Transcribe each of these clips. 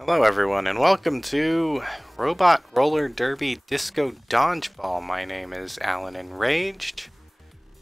Hello everyone and welcome to Robot Roller Derby Disco Dodgeball. My name is Allan Enraged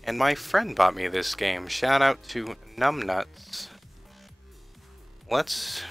and my friend bought me this game. Shout out to Numbnuts. Let's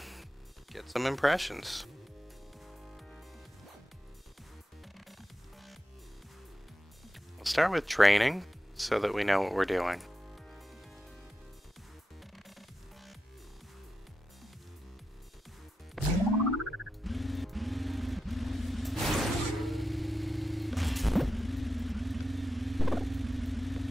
get some impressions. We'll start with training so that we know what we're doing.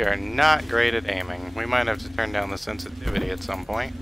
We are not great at aiming. We might have to turn down the sensitivity at some point.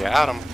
Got him.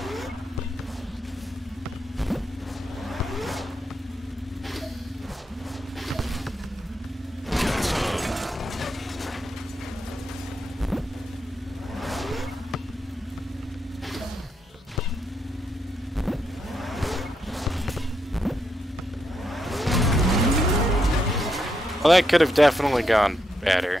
Well, that could have definitely gone better.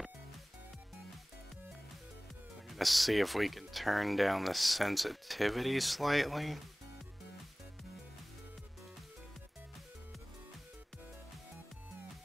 We're gonna see if we can turn down the sensitivity slightly.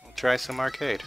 We'll try some arcade.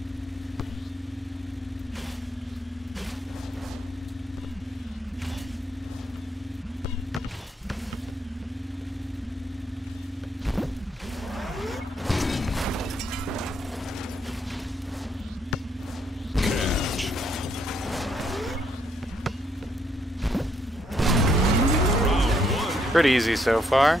Pretty easy so far.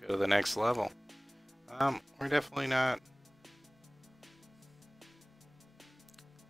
Go to the next level. Um, we're definitely not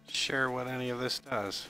sure what any of this does.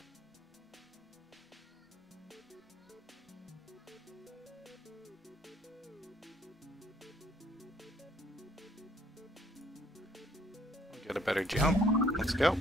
Get a better jump. Let's go.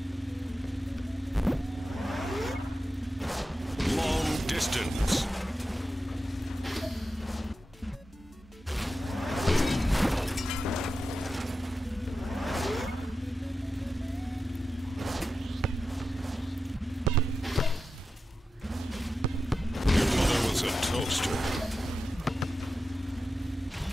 Long distance.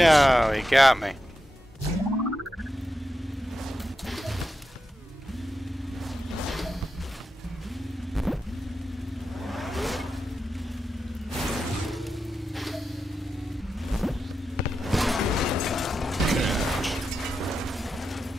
No, he got me.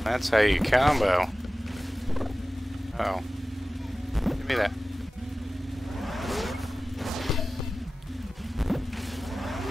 That's how you combo. Oh. Give me that.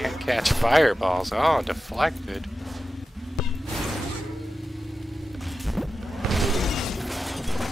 Can't catch fireballs. Oh, deflected.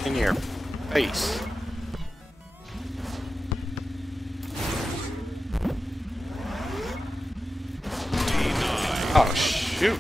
In your face. Oh, shoot.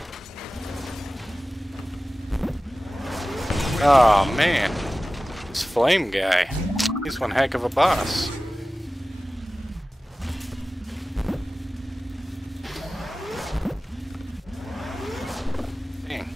Oh, man. This flame guy. He's one heck of a boss. Dang.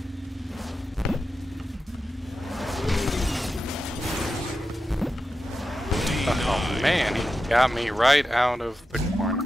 Oh, man. He got me right out of the corner.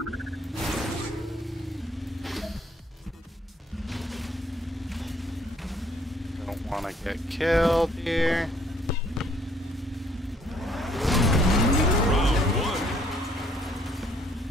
Don't want to get killed here.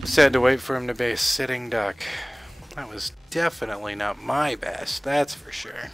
Just had to wait for him to be sitting duck. That was definitely not my best, that's for sure.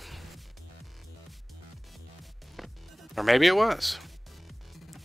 Or maybe it was.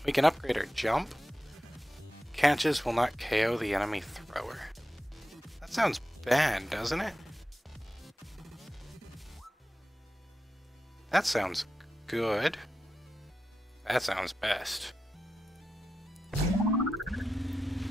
We can upgrade our jump. Catches will not KO the enemy thrower. That sounds bad, doesn't it? That sounds good. That sounds best.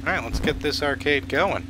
Alright, let's get this arcade going.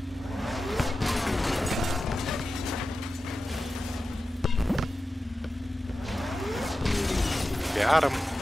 Got him.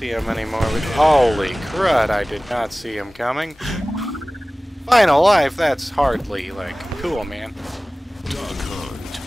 See how many more Holy crud, I did not see him coming. Final life, that's hardly, like, cool, man. Duck hunt.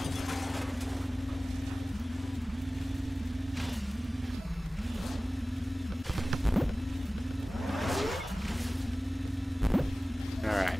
Alright.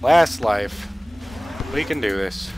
Last life. We can do this.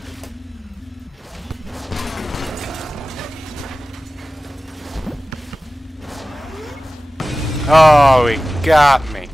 Oh, he got me.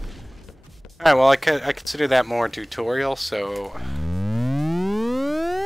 Alright, well, I, I consider that more tutorial, so...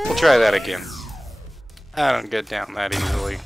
We'll try that again. I don't get down that easily.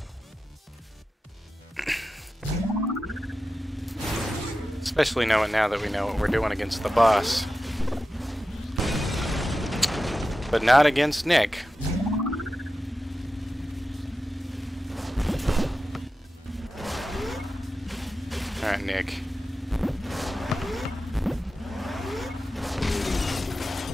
Especially knowing now that we know what we're doing against the boss. But not against Nick. Alright, Nick.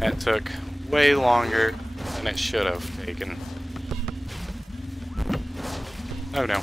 That took way longer than it should have taken. Oh no.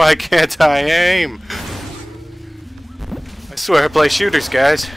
Why can't I aim? I swear I play shooters, guys.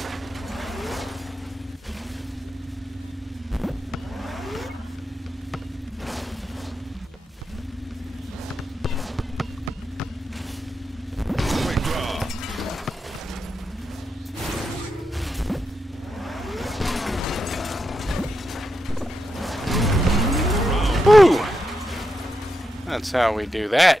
That's how we do that.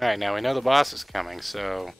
Alright, now we know the boss is coming, so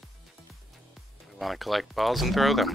we want to collect balls and throw them.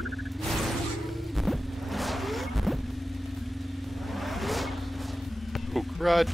Oh, crud.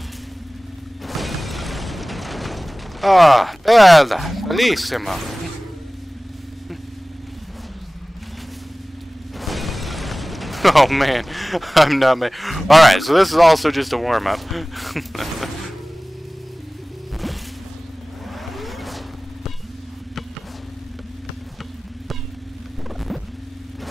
Ah, bella, bellissimo. Oh man, I'm not ma- Alright, so this is also just a warm-up.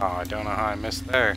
oh, I don't know how I missed there.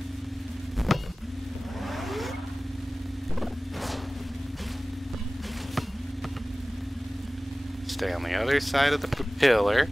Stay on the other side of the pillar.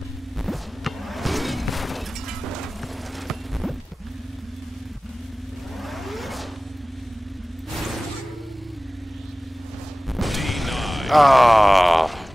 Oh. Ah.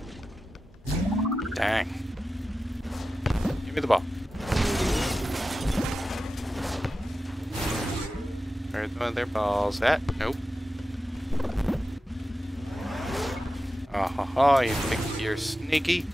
Dang. Give me the ball. Where's one of their balls at? Nope. Oh, ha, ha, you think you're sneaky?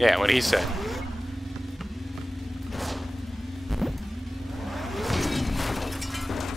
Yeah, what he said.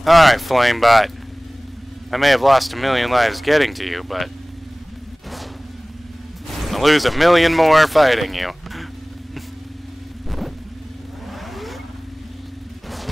Alright, Flamebot. I may have lost a million lives getting to you, but... I'm gonna lose a million more fighting you.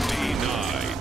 Denied.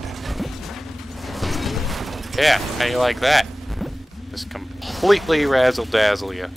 Yeah, how you like that? Just completely razzle-dazzle you.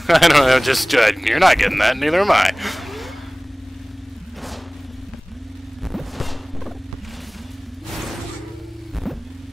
I don't know, just, uh, you're not getting that, neither am I.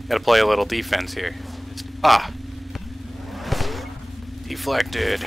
Gotta play a little defense here. Ah! Deflected.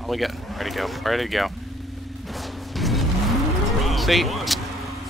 All we got. Ready to go. Ready to go. See?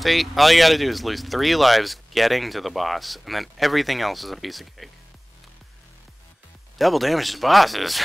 See? All you gotta do is lose three lives getting to the boss, and then everything else is a piece of cake. Double damage to bosses.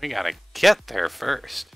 We gotta get there first.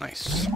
Nice.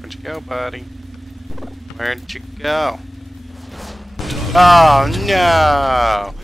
Where'd you go, buddy? Where'd you go? Oh no!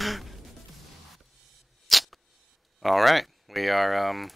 Are um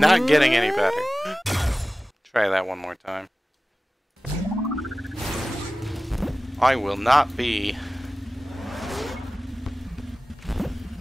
not getting any better. Try that one more time. I will not be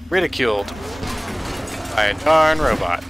ridiculed by a darn robot.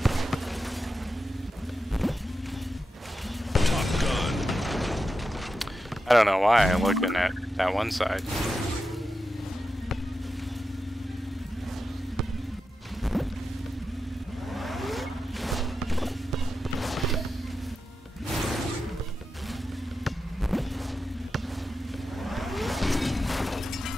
I don't know why I'm looking at that one side.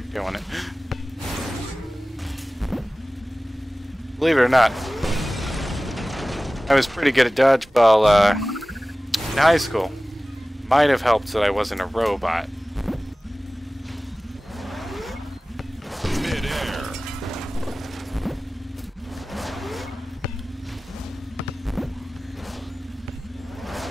Keep doing it. Believe it or not, I was pretty good at dodgeball uh, in high school. Might have helped that I wasn't a robot.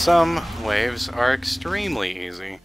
Some waves are extremely easy.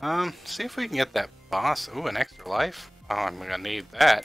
Um, see if we can get that boss. Ooh, an extra life? Oh, I'm gonna need that.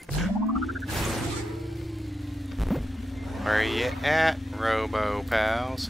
Where are you at, Robo Pals?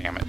Damn it.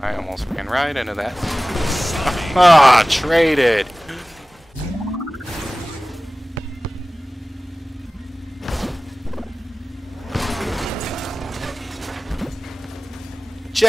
I almost ran right into that. Ah, traded!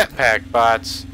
Jetpack bots.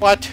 What?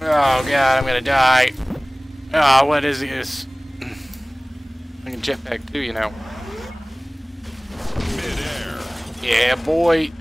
Oh god, I'm gonna die. Oh, what is this? I can jetpack too, you know. Yeah, boy.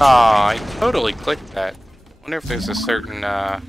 Aw, I totally clicked that. Wonder if there's a certain, uh,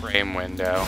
frame window.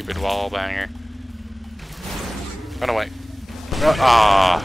Stupid wall banger. Run away. Ah.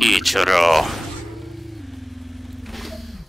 Ichiro.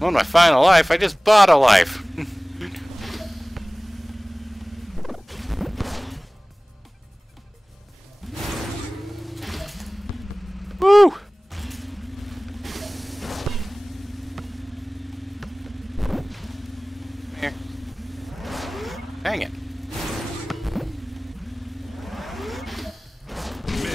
On my final life, I just bought a life.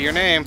See your name.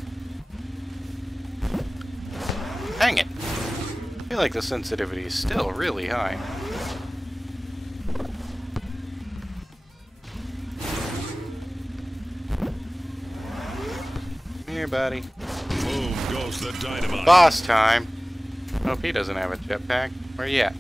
Hang it. I feel like the sensitivity is still really high. Here, buddy. Boom goes the dynamite. Boss time. Hope he doesn't have a jetpack. Where you at?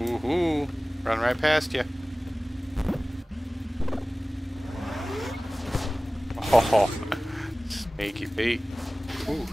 Woohoo! Run right past you. Oh, sneaky Pete. Ooh.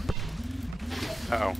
Uh oh.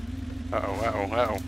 Uh oh. Uh oh. Uh oh.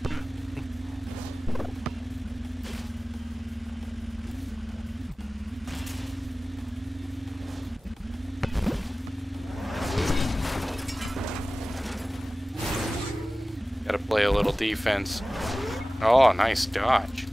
Gotta play a little defense. Oh, nice dodge.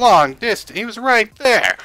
Long distance. He was right there.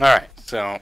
All right, so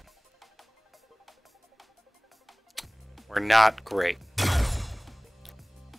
we're not great.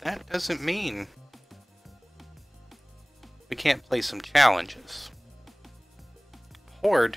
That doesn't mean we can't play some challenges. Horde.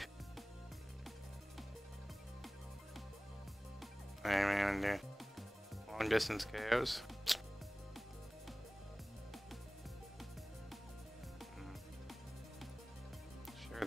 I mean, long distance KOs.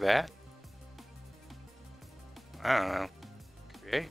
That. I don't know. Create.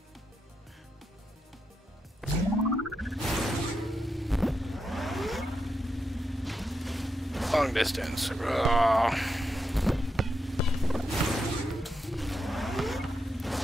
Long distance. Oh.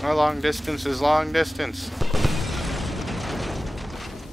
My long distance is long distance.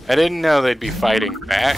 I didn't know they'd be fighting back.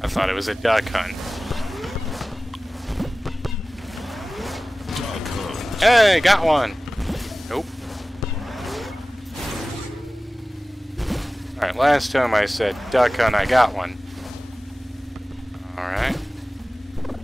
I thought it was a duck hunt. Duck hunt. Hey, got one. Nope. Alright, last time I said duck hunt, I got one. Alright.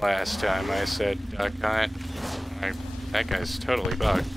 Last time I said duck hunt. I, that guy's totally bugged.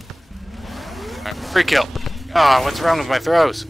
Alright, free kill. Ah, what's wrong with my throws?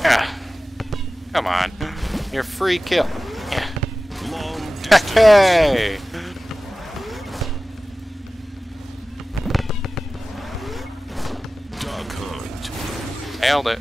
Yeah. Come on. Your free kill. Yeah. Long. Hey! Duck hunt. Nailed it.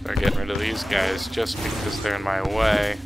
Start getting rid of these guys just because they're in my way.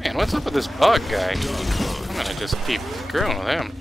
Man, what's up with this bug guy? I'm gonna just keep screwing with him.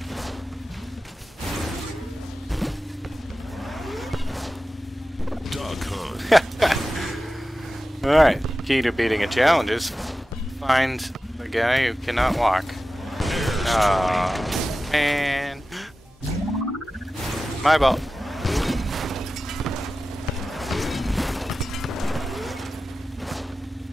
Alright, key to beating a challenge is find the guy who cannot walk. Oh, man. My ball.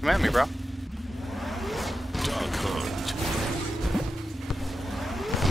Come at me, bro. Duck hunt.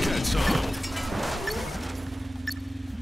Get some.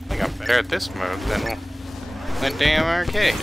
I think I'm better at this move than the damn arcade.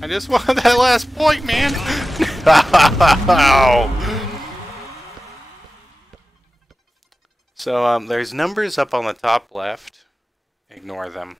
I just want that last point, man. so um, there's numbers up on the top left. Ignore them.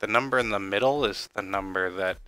The number in the middle is the number that.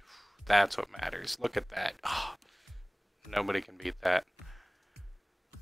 That's what matters. Look at that. Oh, nobody can beat that.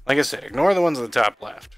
Like I said, ignore the ones at the top left.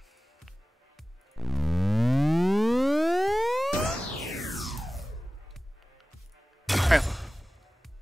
Alright,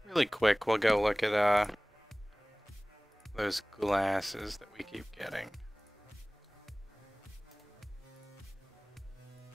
Really quick, we'll go look at uh those glasses that we keep getting.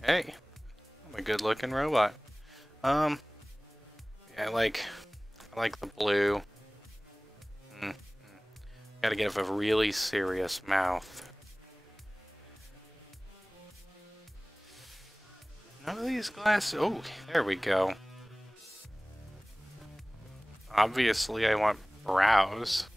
Hey, I'm a good-looking robot. Um, yeah, I like I like the blue. Mm, mm. Gotta get a really serious mouth. None of these glasses. Oh, there we go. Obviously, I want brows.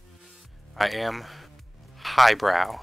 I am highbrow.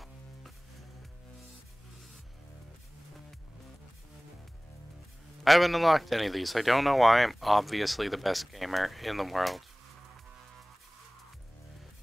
I haven't unlocked any of these. I don't know why. I'm obviously the best gamer in the world.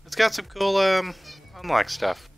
It's got some cool um, unlock stuff.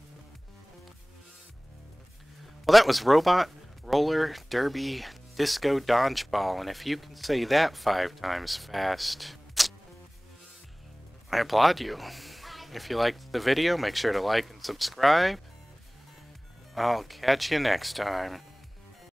Well, that was Robot Roller Derby Disco Dodgeball, and if you can say that five times fast, I applaud you. If you liked the video, make sure to like and subscribe. I'll catch you next time.